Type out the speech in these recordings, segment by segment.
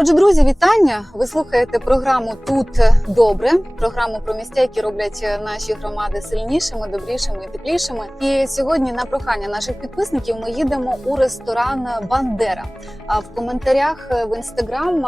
Отже, друзі, вітання! Ви слухаєте програму Тут добре. Програму про місця, які роблять наші громади сильнішими, добрішими і теплішими. І сьогодні, на прохання наших підписників, ми їдемо у ресторан Бандера. А в коментарях в інстаграм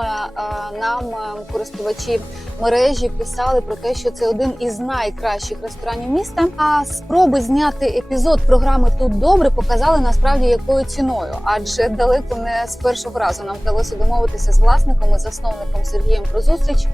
нам користувачі мережі писали про те, що це один із найкращих ресторанів міста. А спроби зняти епізод програми Тут добре показали насправді якою ціною, адже далеко не з першого разу нам вдалося домовитися з власником і засновником Сергієм про зустріч.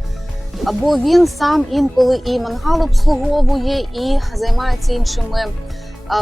Або він сам інколи і мангал обслуговує, і займається іншими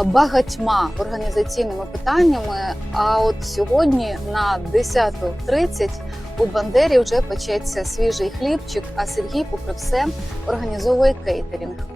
багатьма організаційними питаннями. А от сьогодні на 10.30 у Бандері вже печеться свіжий хлібчик, а Сергій, попри все, організовує кейтерінг.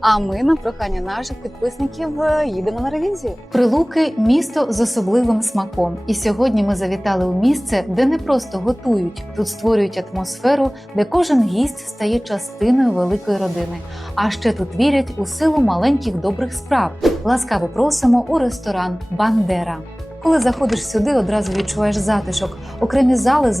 А ми на прохання наших підписників е, їдемо на ревізію. Прилуки місто з особливим смаком. І сьогодні ми завітали у місце, де не просто готують, тут створюють атмосферу, де кожен гість стає частиною великої родини. А ще тут вірять у силу маленьких добрих справ. Ласкаво просимо у ресторан Бандера. Коли заходиш сюди, одразу відчуваєш затишок, окремі зали з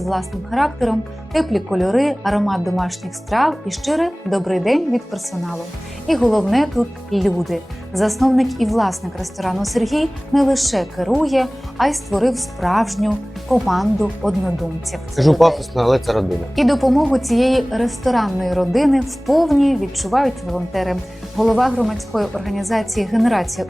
власним характером, теплі кольори, аромат домашніх страв і щирий добрий день від персоналу. І головне тут люди. Засновник і власник ресторану Сергій не лише керує, а й створив справжню команду однодумців. Кажу пафосно, але це родина. І допомогу цієї ресторанної родини вповні відчувають волонтери. Голова громадської організації Генерація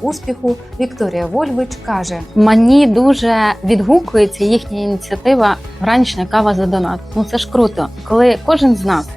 успіху Вікторія Вольвич каже: Мені дуже відгукується їхня ініціатива Вранішня кава за донат. Ну це ж круто, коли кожен з нас,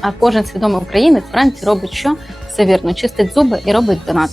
а кожен свідомий українець вранці робить що? Все вірно, чистить зуби і робить донат.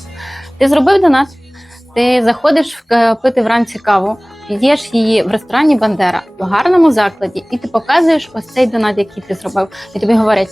Ти зробив донат, ти заходиш е, пити вранці каву, п'єш її в ресторані Бандера в гарному закладі, і ти показуєш ось цей донат, який ти зробив. І тобі говорять.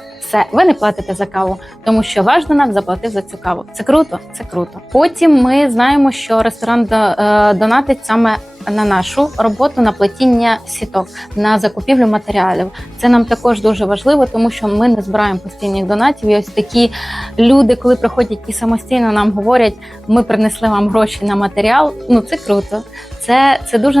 Все, ви не платите за каву, тому що ваш донат заплатив за цю каву. Це круто, це круто. Потім ми знаємо, що ресторан е, донатить саме на нашу роботу на плетіння сіток, на закупівлю матеріалів. Це нам також дуже важливо, тому що ми не збираємо постійних донатів. І ось такі люди, коли приходять і самостійно нам говорять, ми принесли вам гроші на матеріал. Ну це круто. Це, це дуже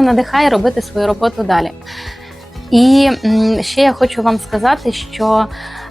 надихає робити свою роботу далі. І ще я хочу вам сказати, що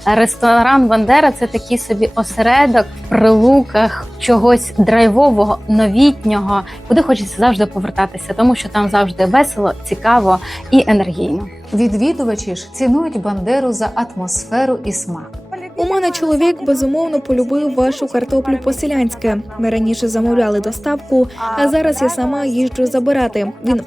ресторан Бандера це такий собі осередок в прилуках чогось драйвового, новітнього, куди хочеться завжди повертатися, тому що там завжди весело, цікаво і енергійно. відвідувачі ж цінують Бандеру за атмосферу і смак. У мене чоловік безумовно полюбив вашу картоплю по-селянськи. Ми раніше замовляли доставку, а зараз я сама їжджу забирати. Він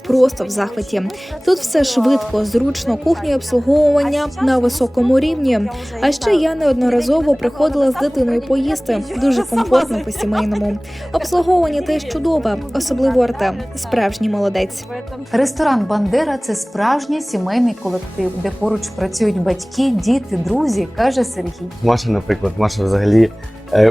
просто в захваті. Тут все швидко, зручно, кухня обслуговування на високому рівні. А ще я неодноразово приходила з дитиною поїсти. Дуже комфортно по сімейному. Обслуговування теж чудове, особливо Артем. Справжній молодець. Ресторан Бандера це справжній сімейний колектив, де поруч працюють батьки, діти, друзі, каже Сергій. Маша, наприклад, Маша взагалі е,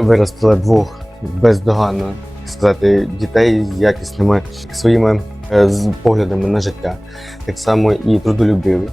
виростила двох бездоганно сказати дітей з якісними своїми е, поглядами на життя, так само і трудолюбиві.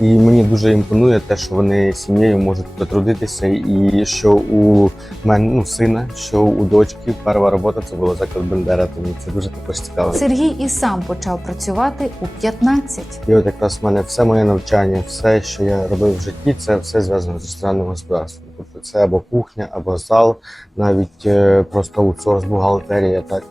І мені дуже імпонує те, що вони сім'єю можуть потрудитися, і що у мене ну, сина, що у дочки перша робота це була заклад Бендера, тому це дуже також цікаво. Сергій і сам почав працювати у 15. І от якраз в мене все моє навчання, все, що я робив в житті, це все зв'язано з ресторанним господарством. Тобто це або кухня, або зал, навіть е, просто аутсорс, бухгалтерія, так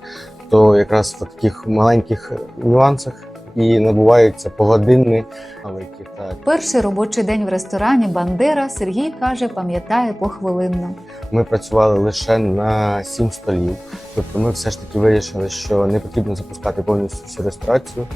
то якраз в таких маленьких нюансах і набуваються погодинні навики. Так Перший робочий день в ресторані Бандера Сергій каже, пам'ятає похвилинно. ми працювали лише на сім столів. Тобто ми все ж таки вирішили, що не потрібно запускати повністю всю ресторацію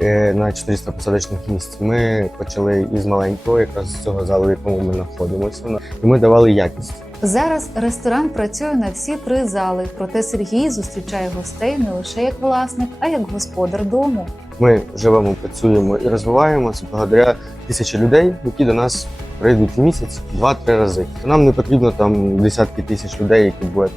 е, на 400 посадочних місць. Ми почали із маленького, якраз з цього залу, в якому ми знаходимося, і ми давали якість. Зараз ресторан працює на всі три зали, проте Сергій зустрічає гостей не лише як власник, а як господар дому. Ми живемо, працюємо і розвиваємося благодаря тисячі людей, які до нас прийдуть місяць два-три рази. Нам не потрібно там десятки тисяч людей, які буде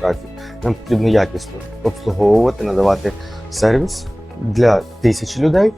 трафік. Нам потрібно якісно обслуговувати, надавати сервіс для тисячі людей.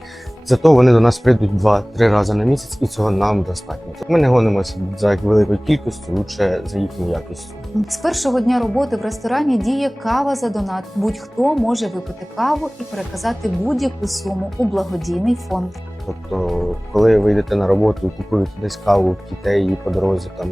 Зато вони до нас прийдуть два-три рази на місяць, і цього нам достатньо. Ми не гонимося за великою кількістю, лучше за їхньою якістю. З першого дня роботи в ресторані діє кава за донат. Будь-хто може випити каву і переказати будь-яку суму у благодійний фонд. Тобто, коли ви йдете на роботу, купуєте десь каву, її по дорозі, там,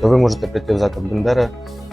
то ви можете прийти в заклад Бендера,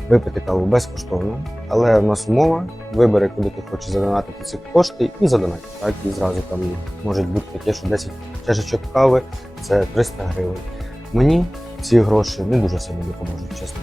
випити каву безкоштовно. Але в нас умова, вибери, куди ти хочеш задонатити ці кошти і задонати. Так, і зразу там може бути таке, що 10 чашечок кави це 300 гривень. Мені ці гроші не дуже сильно допоможуть, чесно.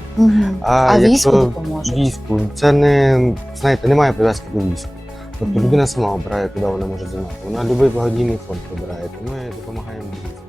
А, А якщо війську війську, це не знаєте, немає прив'язки до війську. Тобто Мгм. людина сама обирає, куди вона може донати. Вона будь-який благодійний фонд вибирає. то Ми допомагаємо різним.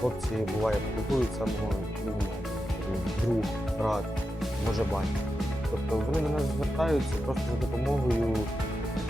Хлопці буває потребують самого ну, друг, брат, може батько. Тобто вони до нас звертаються просто за допомогою.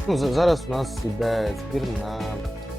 Ну, зараз у нас йде збір на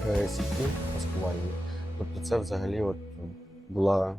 е, сітки маскувальні. Тобто це взагалі от була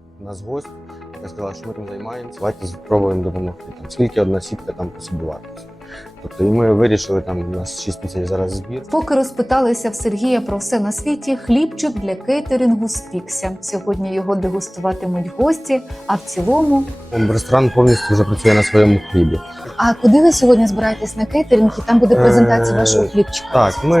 у нас гость, яка сказала, що ми тим займаємося. Давайте спробуємо допомогти. Там, скільки одна сітка там собі вартує. Тобто і ми вирішили, там у нас 6 місяців зараз збір. Поки розпиталися в Сергія про все на світі, хлібчик для кейтерингу спікся. Сьогодні його дегустуватимуть гості, а в цілому Ресторан повністю вже працює на своєму хлібі. А куди ви сьогодні збираєтесь на кейтеринг? І там буде презентація Е, вашого хлібчика. Так, ми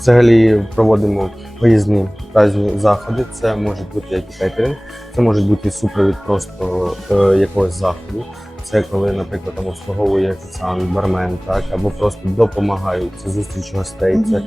взагалі проводимо виїзні різні заходи. Це може бути як і кейтеринг, це може бути супровід просто е, якогось заходу. Це коли, наприклад, там обслуговує офіціант, бармен, так або просто допомагають. Це зустріч гостей, це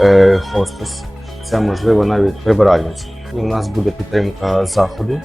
е, хостес, це можливо навіть прибиральниця. У нас буде підтримка заходу.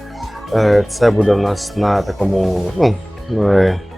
Е, це буде в нас на такому, ну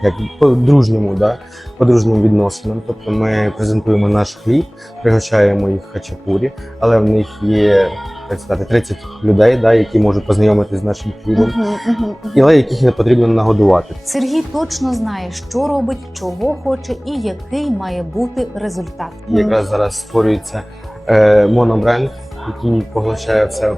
як по дружньому, да, по дружнім відносинам. Тобто ми презентуємо наш хліб, пригощаємо їх хачапурі, але в них є так сказати 30 людей, да, які можуть познайомитися з нашим хлібом, Мгм, мгм, мгм. але яких не потрібно нагодувати. Сергій точно знає, що робить, чого хоче і який має бути результат. І якраз зараз створюється е, монобренд, який поглощає в себе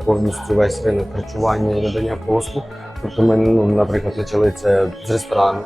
повністю весь ринок харчування і надання послуг. Тобто ми, ну, наприклад, почали це з ресторану.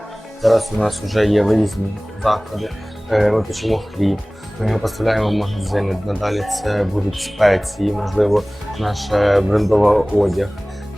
Зараз у нас вже є виїзні заходи, е, ми печемо хліб, ми його поставляємо в магазини. Надалі це будуть спеції, можливо, наш брендовий одяг.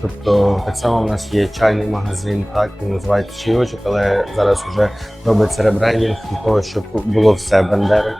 Тобто так само в нас є чайний магазин, так він називається чайочок, але зараз вже робиться ребрендінг для того, щоб було все бендери.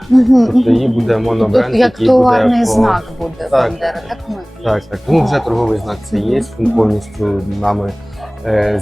Тобто її буде монобренд, як який товарний буде по... знак буде Так. Бандера, так ми. Так, так. Ну вже торговий знак це є. Він повністю нами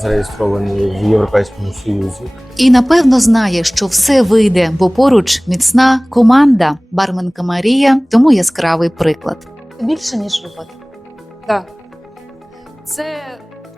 зареєстрований в Європейському Союзі. І напевно знає, що все вийде, бо поруч міцна команда, барменка Марія, тому яскравий приклад. Більше ніж випадок. Так. Це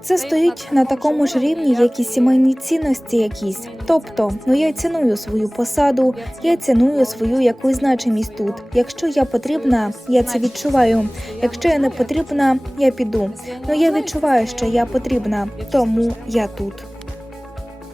Це стоїть на такому ж рівні, як і сімейні цінності якісь. Тобто, ну я ціную свою посаду, я ціную свою якусь значимість тут. Якщо я потрібна, я це відчуваю. Якщо я не потрібна, я піду. Ну я відчуваю, що я потрібна, тому я тут.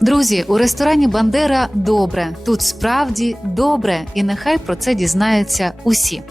Друзі, у ресторані Бандера добре. Тут справді добре, і нехай про це дізнаються усі.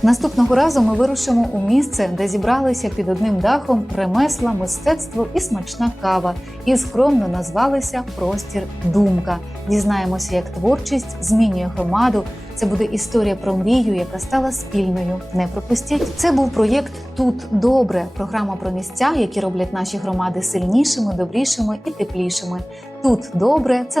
Наступного разу ми вирушимо у місце, де зібралися під одним дахом ремесла, мистецтво і смачна кава, і скромно назвалися Простір Думка. Дізнаємося, як творчість змінює громаду. Це буде історія про мрію, яка стала спільною. Не пропустіть. Це був проєкт Тут добре. Програма про місця, які роблять наші громади сильнішими, добрішими і теплішими. Тут добре це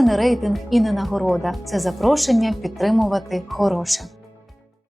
не рейтинг і не нагорода. Це запрошення підтримувати хороше.